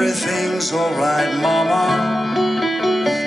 Everything's alright, mama.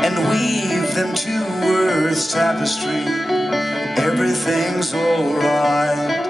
And weave them to earth's tapestry. Everything's alright.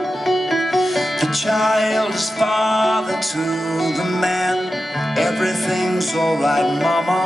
The child is father to the man. Everything's alright, mama.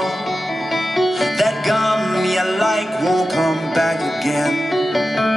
That gum you like won't come back again.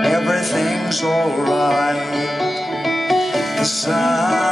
Everything's alright. The sun.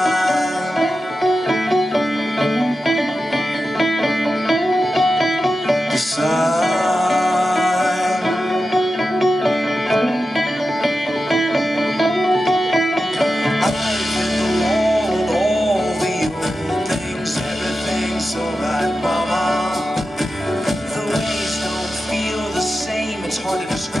Hard to describe.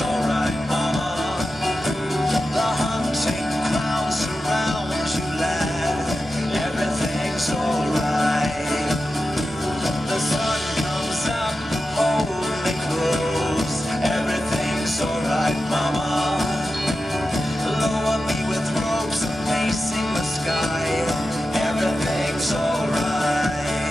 Alright,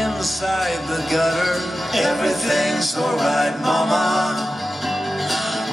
inside the gutter. Everything's alright, mama.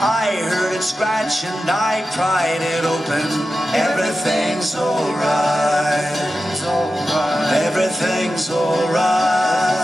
I heard it scratch and I pried it open. Everything's alright. Everything's alright.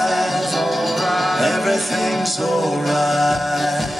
Everything's alright.